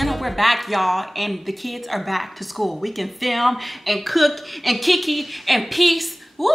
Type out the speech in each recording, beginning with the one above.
channel. We're back, y'all, and the kids are back to school. We can film and cook and kiki and peace. Woo!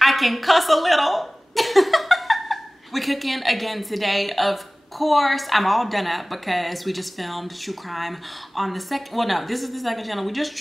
I can cuss a little. We're cooking again today. Of course, I'm all done up because we just filmed true crime on the second. Well, no, this is the second channel. We just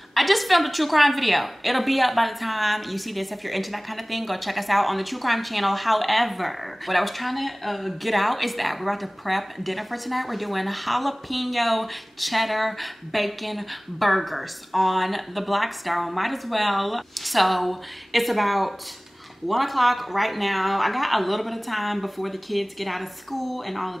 I just filmed a true crime video. It'll be up by the time you see this. If you're into that kind of thing, go check us out on the true crime channel. However, what I was trying to uh, get out is that we're about to prep dinner for tonight. We're doing jalapeno cheddar bacon burgers on the Black Blackstone. Might as well. So it's about one o'clock right now. I got a little bit of time before the kids get out of school and all of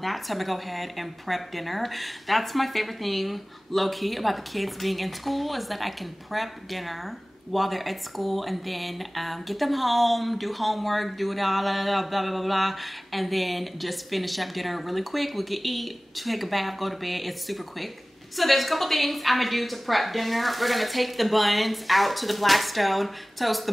that. So I'm gonna go ahead and prep dinner. That's my favorite thing, low key, about the kids being in school is that I can prep dinner while they're at school and then um, get them home, do homework, do it all, blah, blah, blah, blah, and then just finish up dinner really quick. We can eat, take a bath, go to bed. It's super quick. So there's a couple things I'm gonna do to prep dinner. We're gonna take the buns out to the Blackstone, toast the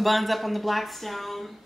buns up on the Blackstone.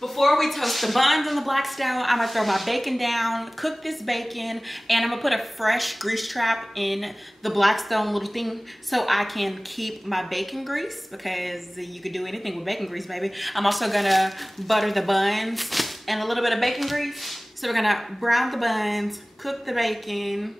Before we toast the buns on the Blackstone, I'm gonna throw my bacon down, cook this bacon, and I'm gonna put a fresh grease trap in the Blackstone little thing so I can keep my bacon grease because you could do anything with bacon grease, baby. I'm also gonna butter the buns and a little bit of bacon grease. So we're gonna brown the buns, cook the bacon,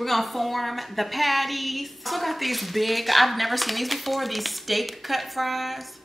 we're gonna form the patties. So I got these big, I've never seen these before, these steak cut fries.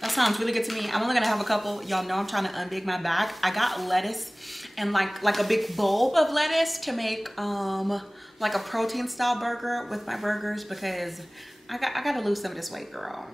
That sounds really good to me. I'm only gonna have a couple. Y'all know I'm trying to unbig my bag. I got lettuce and like like a big bulb of lettuce to make um like a protein style burger with my burgers because I got I gotta lose some of this weight, girl.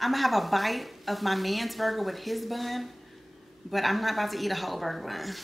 I'm gonna have a bite of my man's burger with his bun, but I'm not about to eat a whole burger bun.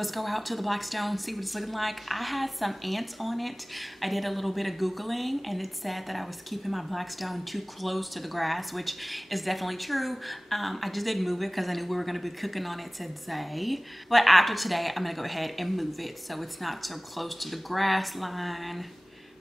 Let's go out to the Blackstone, see what it's looking like. I had some ants on it. I did a little bit of Googling and it said that I was keeping my Blackstone too close to the grass, which is definitely true. Um, I just didn't move it because I knew we were gonna be cooking on it today. But after today, I'm gonna go ahead and move it so it's not so close to the grass line.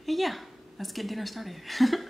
And yeah, let's get dinner started.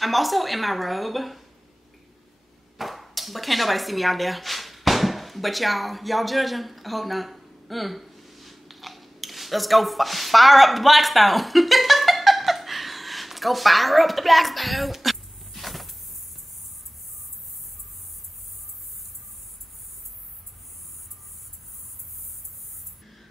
I'm also in my robe, but can't nobody see me out there. But y'all, y'all judging? I hope not. Mm. Let's go fire up the Blackstone. Let's go fire up the Blackstone.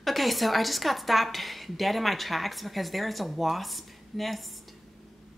Okay, so I just got stopped dead in my tracks because there is a wasp nest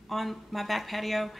on my back patio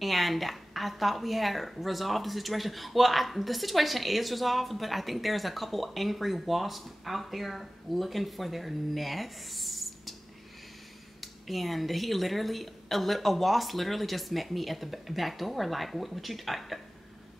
and I thought we had resolved the situation. Well, I, the situation is resolved, but I think there's a couple angry wasps out there looking for their nest. And he literally, a, a wasp literally just met me at the back door. Like, what, what you, I,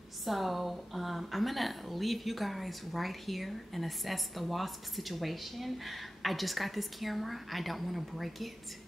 so um, I'm gonna leave you guys right here and assess the wasp situation. I just got this camera. I don't wanna break it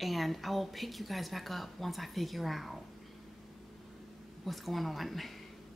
and I will pick you guys back up once I figure out what's going on.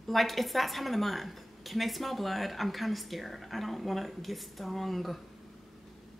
Like, it's that time of the month. Can they smell blood? I'm kind of scared. I don't want to get stung. Oh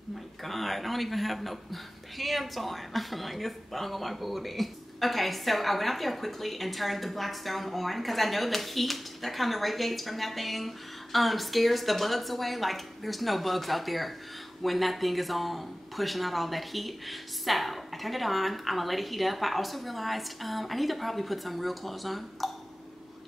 my God, I don't even have no pants on. I'm gonna get stung on my booty. Okay, so I went out there quickly and turned the Blackstone on because I know the heat that kind of radiates from that thing um, scares the bugs away. Like, there's no bugs out there when that thing is on pushing out all that heat. So turned it on. I'm gonna let it heat up. I also realized um, I need to probably put some real clothes on.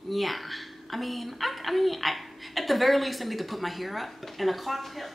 Yeah. I mean, I, I mean, I, at the very least, I need to put my hair up in a cocktail.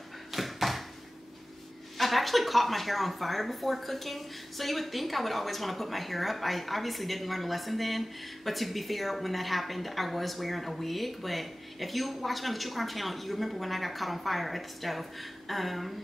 I've actually caught my hair on fire before cooking, so you would think I would always want to put my hair up. I obviously didn't learn a lesson then, but to be fair, when that happened, I was wearing a wig. But if you watch me on the True Crime channel, you remember when I got caught on fire at the stove. Um,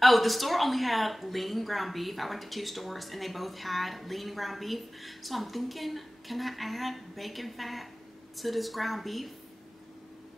oh, the store only had lean ground beef. I went to two stores and they both had lean ground beef. So I'm thinking, can I add bacon fat to this ground beef?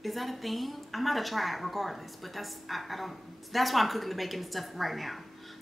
Is that a thing? I'm gonna try it regardless, but that's I, I don't that's why I'm cooking the bacon and stuff right now.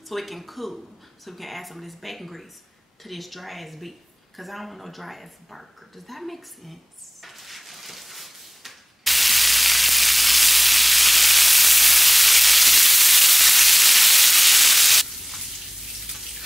So it can cool. So we can add some of this bacon grease to this dry ass beef. Cause I don't want no dry ass burger. Does that make sense?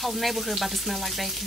Whole neighborhood about to smell like bacon.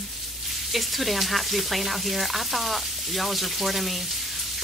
It's too damn hot to be playing out here. I thought y'all was reporting me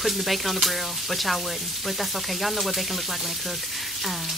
putting the bacon on the grill, but y'all wouldn't. But that's okay. Y'all know what bacon looks like when it cook. Um,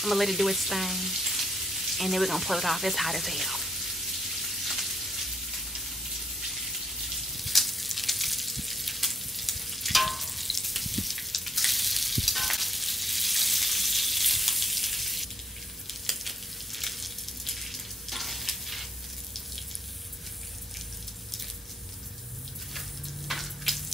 I'm gonna let it do its thing, and then we're gonna pull it off. It's hot as hell.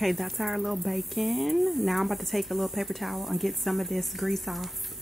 Okay, that's our little bacon. Now I'm about to take a little paper towel and get some of this grease off.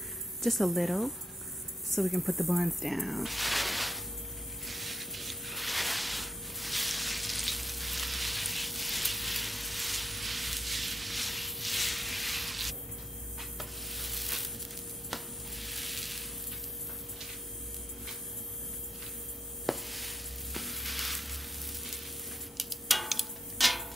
Just a little. So we can put the buns down.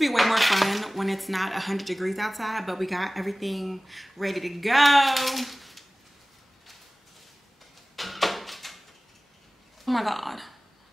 Be way more fun when it's not 100 degrees outside, but we got everything ready to go. Oh my God.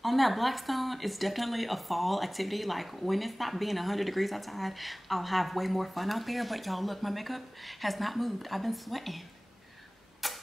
On that Blackstone, it's definitely a fall activity. Like when it's not being 100 degrees outside, I'll have way more fun out there. But y'all look, my makeup has not moved. I've been sweating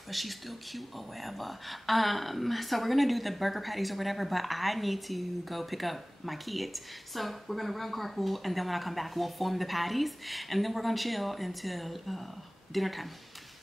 but she's still cute or whatever. Um, so we're gonna do the burger patties or whatever, but I need to go pick up my kids. So we're gonna run carpool and then when I come back, we'll form the patties and then we're gonna chill until uh, dinner time.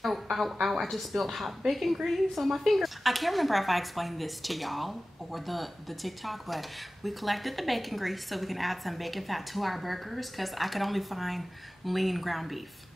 Oh, ow, ow, I just spilled hot bacon grease on my finger. I can't remember if I explained this to y'all or the, the TikTok, but we collected the bacon grease so we can add some bacon fat to our burgers because I could only find lean ground beef.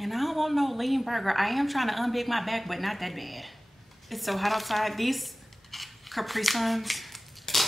And I don't want no lean burger. I am trying to unbig my back, but not that bad. It's so hot outside. These Capri Suns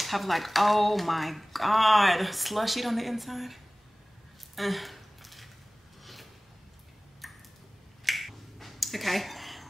have like, oh my God, slushy on the inside. Uh. Okay,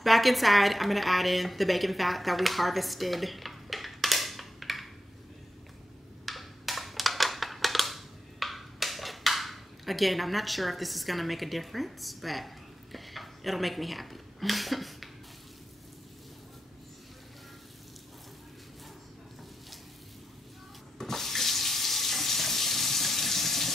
back inside, I'm gonna add in the bacon fat that we harvested Again, I'm not sure if this is gonna make a difference, but it'll make me happy.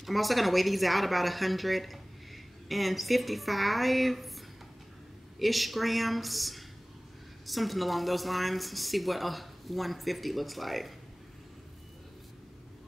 I'm also gonna weigh these out about 155-ish grams, something along those lines. Let's see what a 150 looks like.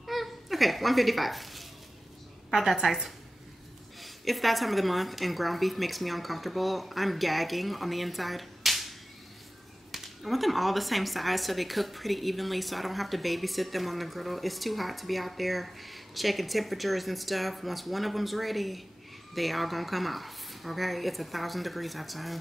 Hmm, okay, 155 about that size. It's that time of the month and ground beef makes me uncomfortable. I'm gagging on the inside. I want them all the same size so they cook pretty evenly so I don't have to babysit them on the griddle. It's too hot to be out there checking temperatures and stuff. Once one of them's ready, they all gonna come off, okay? It's a thousand degrees outside.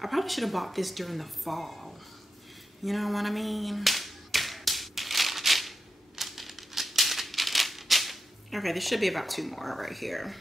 I probably should have bought this during the fall. You know what I mean? Okay, this should be about two more right here.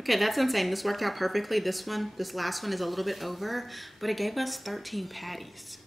Okay, that's insane. This worked out perfectly. This one, this last one is a little bit over, but it gave us 13 patties.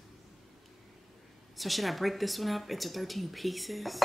So should I break this one up into 13 pieces?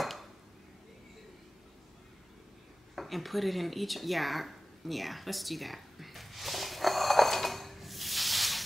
And put it in each, yeah, yeah, let's do that.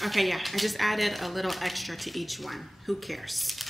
Okay, yeah, I just added a little extra to each one. Who cares?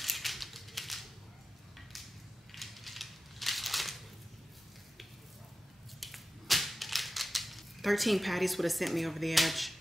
13 patties would have sent me over the edge.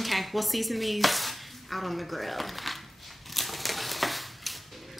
Okay, we'll season these out on the grill.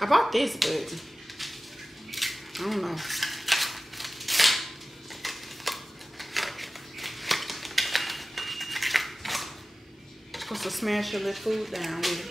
I bought this, but I don't know. Supposed to smash your little food down it.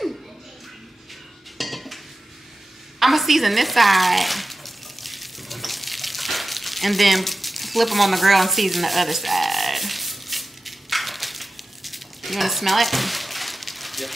Hmm. I'm gonna season this side and then flip them on the grill and season the other side. You want to smell it? Yep.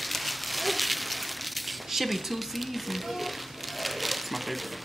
Should be two seasons. It's my favorite.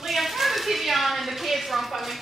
Liam, turn the TV on and the kids run for me.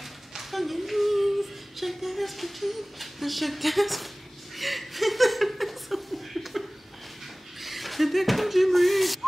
On your knees, shake that ass for cheek, shake that ass. And there comes Jimmy.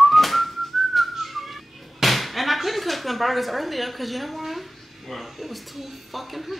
them burgers earlier because you know why? Wow. It was too fucking hot.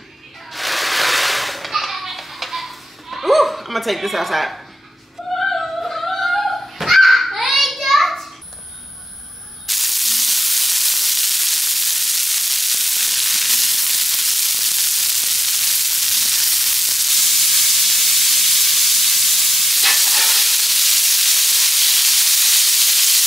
Ooh, I'm gonna take this outside.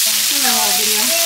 Try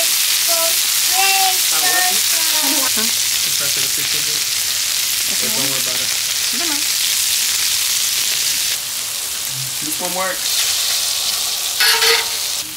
This one works.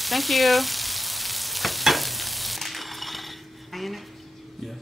Thank you. Yeah.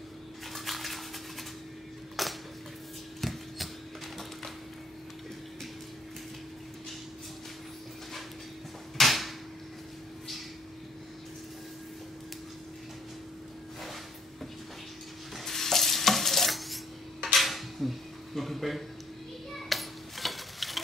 Hmm. You want to compare?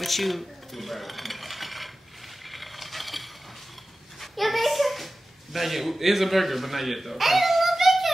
But you, Your baker. Not yet. It's a burger, but not yet though. I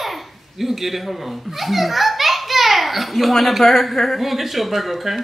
don't want You can get it. Hold on. baker. I don't want you want a burger? We'll get you a burger, okay?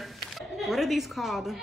What are these called?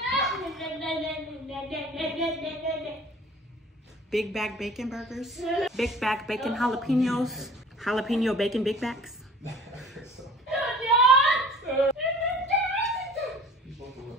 Big Back Bacon Burgers? Big Back Bacon Jalapenos? Jalapeno Bacon Big Backs?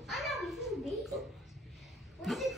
I know, we can beat. What's it?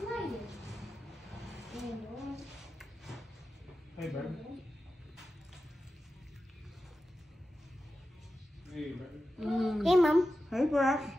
What is it? Hey, burger.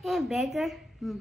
Hey, Hey, hmm.